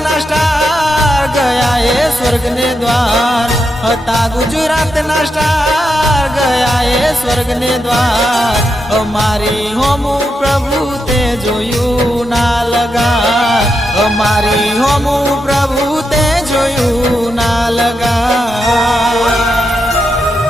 ગુજરાતના સ્ટાર ગયા એ સ્વર્ગને દ્વાર હતા ગુજરાતના સ્ટાર ગયા એ સ્વર્ગને દ્વાર અમારી હોમું પ્રભુ તે જોયું ના લગા અમારી હોમું પ્રભુ તે જોયું ના લગા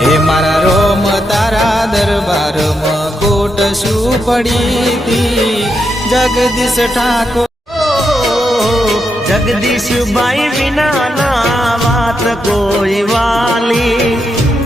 હે મારા રોમ તારા દરબારમાં કોટ શું પડી તી જગદીશ ઠાકોર જગદીશભાઈ વિનાના વાત કોઈ વાલી.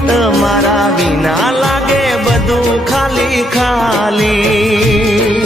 તમારા વિના લાગે બધું ખાલી ખાલી.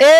એ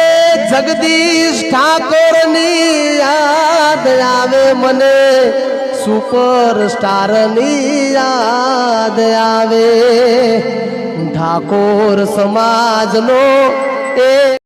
જગદીશ ઠાકોરની યાદ આવે મને. સુપર સ્ટારની યાદ આવે. ઠાકોર સમાજ નો એ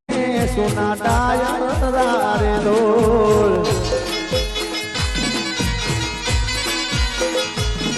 સોના ડાયા રે ડોલ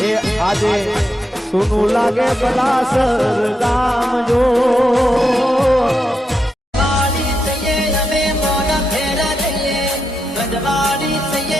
એ આજે સુનું લાગે બલાસર ગામ જો વાડી થઈએ અમે મોન ફેરા થઈએ ગજવાડી થઈએ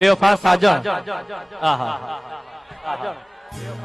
બેવફા સાજણ.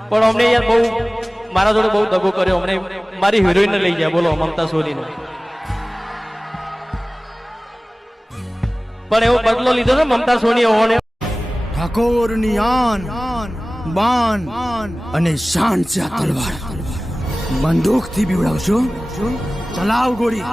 પણ અમને યાર બહુ મારા જોડે બહુ દગો કર્યો. અમને મારી હિરોઈન લઈ જાય બોલો મમતા સોલીને પણ એવો બદલો લીધો ને મમતા સોની હોને ઠાકોરની આન બાન અને શાન છે આ તલવાર. બંદૂકથી બીવડાવશો? ચલાવ ગોળી.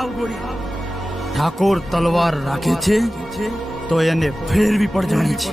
ઠાકોર તલવાર રાખે છે. તો એને ફેરવી પણ જાણી છે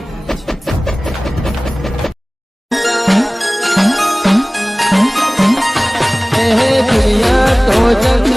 હે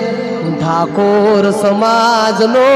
ઠાકોર સમાજ નો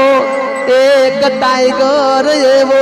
એક ટાઈગર એવો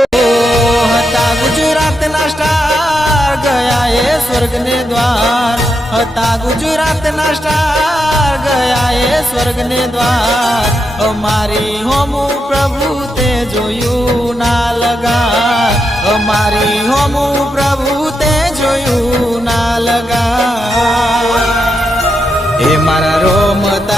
હતા ગુજરાતના સ્ટાર ગયા એ સ્વર્ગને દ્વાર હતા ગુજરાતના સ્ટાર ગયા એ સ્વર્ગને દ્વાર અમારી હોમું પ્રભુ તે જોયું ના લગા અમારી હોમું પ્રભુ તે જોયું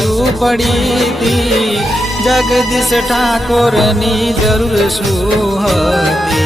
શું પડી હતી જગદીશ ઠાકોરની જરૂર શું હતી?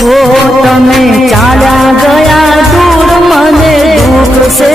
હો તમે ચાલ્યા ગયા દૂર, મને દુઃખ સે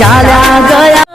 ચાલ્યા ગયા